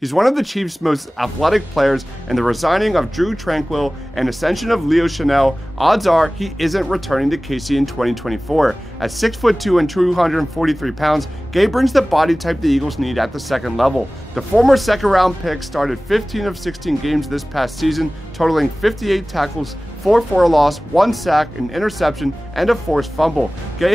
He's one of the Chiefs' most athletic players, and the resigning of Drew Tranquill and ascension of Leo Chenal, odds are he isn't returning to KC in 2024. At 6'2 and 243 pounds, Gay brings the body type the Eagles need at the second level. The former second round pick started 15 of 16 games this past season, totaling 58 tackles, 4 for a loss, 1 sack, an interception, and a forced fumble. Gay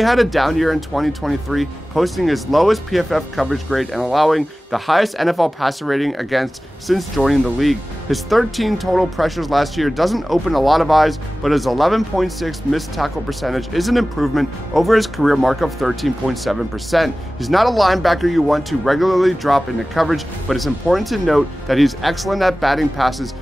had a down year in 2023, posting his lowest PFF coverage grade and allowing the highest NFL passer rating against since joining the league. His 13 total pressures last year doesn't open a lot of eyes, but his 11.6 missed tackle percentage is an improvement over his career mark of 13.7%. He's not a linebacker you want to regularly drop into coverage, but it's important to note that he's excellent at batting passes,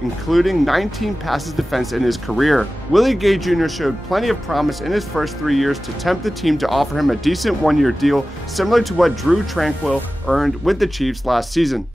including 19 passes defense in his career. Willie Gay Jr. showed plenty of promise in his first three years to tempt the team to offer him a decent one year deal, similar to what Drew Tranquill earned with the Chiefs last season.